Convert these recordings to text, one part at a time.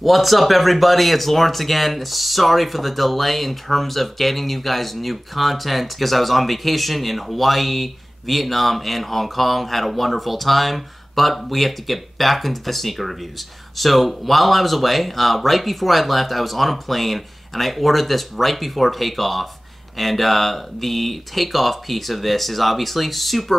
What's up everybody, it's Lawrence again. Sorry for the delay in terms of getting you guys new content because I was on vacation in Hawaii, Vietnam, and Hong Kong. Had a wonderful time, but we have to get back into the sneaker reviews. So while I was away, uh, right before I left, I was on a plane and I ordered this right before takeoff. And uh, the takeoff piece of this is obviously super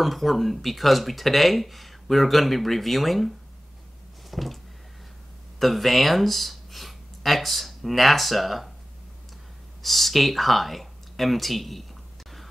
important because we, today we are going to be reviewing the Vans X NASA Sk8-Hi MTE.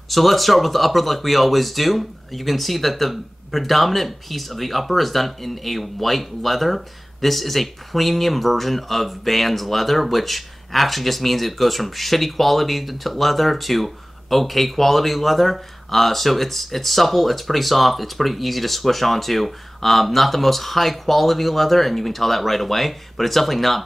So let's start with the upper like we always do. You can see that the predominant piece of the upper is done in a white leather. This is a premium version of Vans leather, which actually just means it goes from shitty quality leather to okay quality leather. Uh, so it's it's supple, it's pretty soft, it's pretty easy to squish onto. Um, not the most high quality leather, and you can tell that right away, but it's definitely not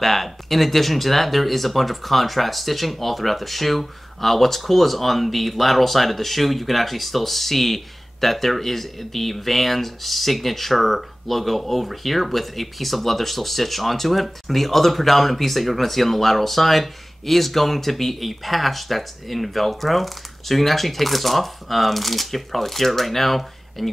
bad. In addition to that, there is a bunch of contrast stitching all throughout the shoe. Uh, what's cool is on the lateral side of the shoe, you can actually still see that there is the Vans signature logo over here with a piece of leather still stitched onto it. The other predominant piece that you're going to see on the lateral side is going to be a patch that's in Velcro. So you can actually take this off. Um, you can probably hear it right now, and you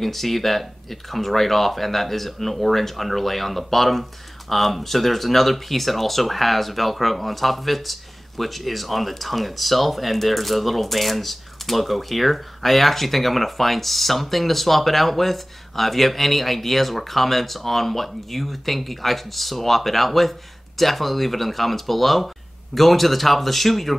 can see that it comes right off, and that is an orange underlay on the bottom. Um, so there's another piece that also has Velcro on top of it, which is on the tongue itself, and there's a little Vans logo here. I actually think I'm to find something to swap it out with. Uh, if you have any ideas or comments on what you think I should swap it out with, definitely leave it in the comments below. Going to the top of the shoe, you're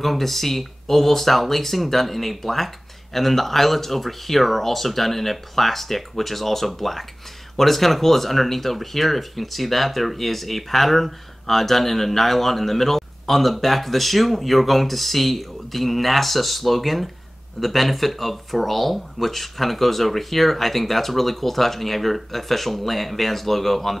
going to see oval style lacing done in a black, and then the eyelets over here are also done in a plastic, which is also black. What is kind of cool is underneath over here, if you can see that, there is a pattern uh, done in a nylon in the middle. On the back of the shoe, you're going to see the NASA slogan, the benefit of for all, which kind of goes over here. I think that's a really cool touch, and you have your official Vans logo on the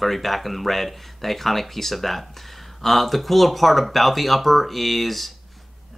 very back in red, the iconic piece of that. Uh, the cooler part about the upper is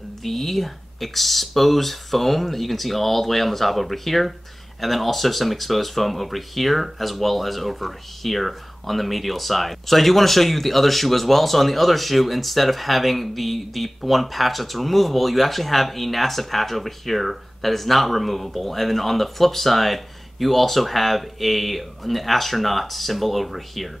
the exposed foam that you can see all the way on the top over here and then also some exposed foam over here as well as over here on the medial side. So I do want to show you the other shoe as well. So on the other shoe, instead of having the, the one patch that's removable, you actually have a NASA patch over here that is not removable. And then on the flip side, you also have a, an astronaut symbol over here.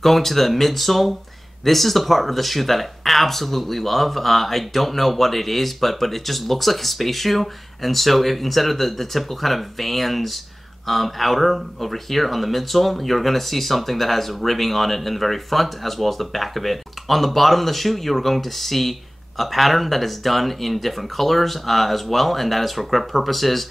Going to the midsole, this is the part of the shoe that I absolutely love. Uh, I don't know what it is, but but it just looks like a space shoe. And so instead of the, the typical kind of Vans um, outer over here on the midsole, you're going to see something that has ribbing on it in the very front as well as the back of it. On the bottom of the shoe, you're going to see a pattern that is done in different colors uh, as well, and that is for grip purposes.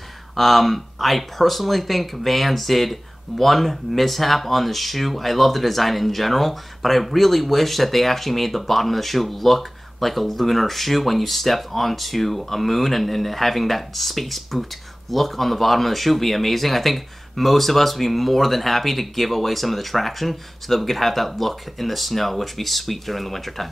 Um, I personally think Vans did one mishap on the shoe. I love the design in general, but I really wish that they actually made the bottom of the shoe look like a lunar shoe when you stepped onto a moon and, and having that space boot look on the bottom of the shoe would be amazing. I think most of us would be more than happy to give away some of the traction so that we could have that look in the snow, which would be sweet during the wintertime.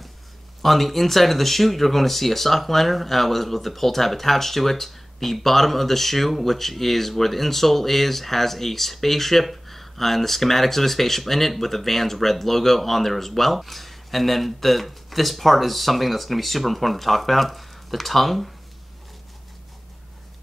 On the inside of the shoe, you're going to see a sock liner uh, with, with the pull tab attached to it. The bottom of the shoe, which is where the insole is, has a spaceship uh, and the schematics of a spaceship in it with a Vans red logo on there as well. And then the this part is something that's going to be super important to talk about. The tongue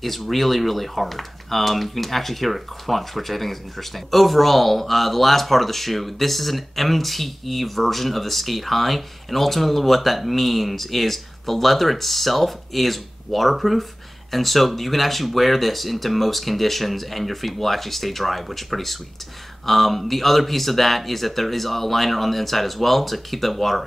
is really, really hard. Um, you can actually hear it crunch, which I think is interesting. Overall, uh, the last part of the shoe, this is an MTE version of the Sk8-Hi, and ultimately what that means is the leather itself is waterproof, and so you can actually wear this into most conditions and your feet will actually stay dry, which is pretty sweet. Um, the other piece of that is that there is a liner on the inside as well to keep that water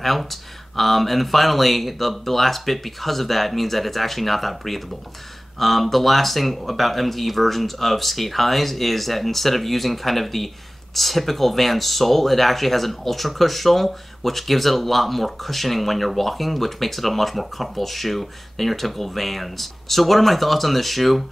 out. Um, and finally, the, the, last bit because of that means that it's actually not that breathable. Um, the last thing about MTE versions of Skate Highs is that instead of using kind of the typical Vans sole. It actually has an UltraCush sole, which gives it a lot more cushioning when you're walking, which makes it a much more comfortable shoe than your typical Vans. So what are my thoughts on this shoe?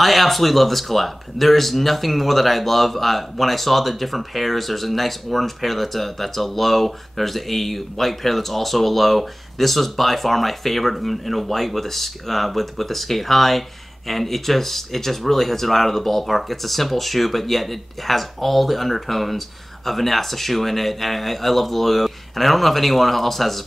I absolutely love this collab. There is nothing more that I love. Uh, when I saw the different pairs, there's a nice orange pair that's a that's a low. There's a white pair that's also a low. This was by far my favorite in, in a white with a uh, with with a skate high and it just it just really hits it out of the ballpark. It's a simple shoe, but yet it has all the undertones of a NASA shoe in it, and I, I love the logo. And I don't know if anyone else has this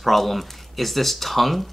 problem. is this tongue.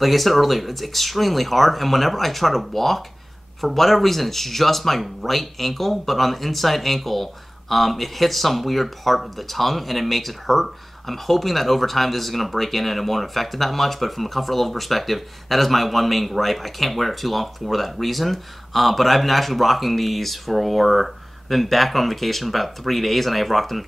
Like I said earlier, it's extremely hard, and whenever I try to walk, for whatever reason, it's just my right ankle, but on the inside ankle, um, it hits some weird part of the tongue and it makes it hurt. I'm hoping that over time this is going to break in and it won't affect it that much, but from a comfort level perspective, that is my one main gripe. I can't wear it too long for that reason. Uh, but I've been actually rocking these for I've been back on vacation about three days, and I've rocked them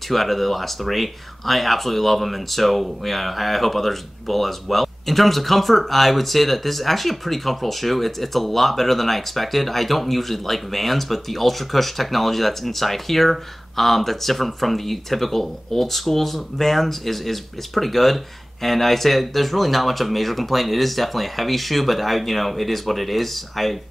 two out of the last three. I absolutely love them, and so yeah, I hope others will as well. In terms of comfort, I would say that this is actually a pretty comfortable shoe. It's, it's a lot better than I expected. I don't usually like Vans, but the UltraCush technology that's inside here, um, that's different from the typical old school's Vans, is, is, is pretty good. And I say there's really not much of a major complaint. It is definitely a heavy shoe, but I, you know, it is what it is. I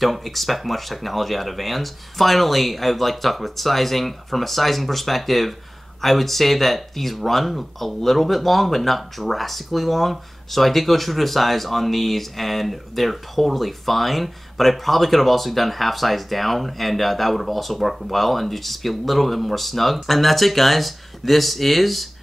don't expect much technology out of Vans. Finally, I would like to talk about sizing. From a sizing perspective, I would say that these run a little bit long, but not drastically long. So I did go true to size on these, and they're totally fine. But I probably could have also done half size down, and uh, that would have also worked well, and just be a little bit more snug. And that's it, guys. This is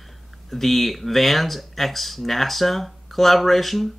the Vans X NASA collaboration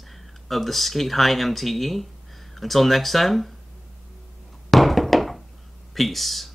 of the Sk8-Hi MTE. Until next time, peace.